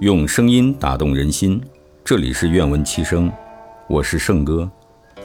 用声音打动人心，这里是愿闻其声，我是圣哥。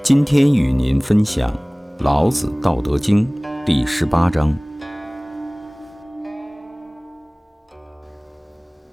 今天与您分享《老子·道德经》第十八章：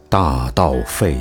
大道废，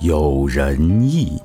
有仁义；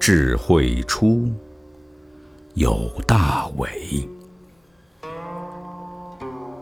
智慧出，有大伪。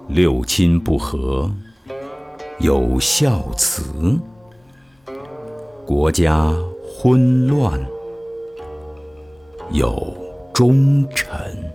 六亲不和，有孝慈；国家昏乱，有忠臣。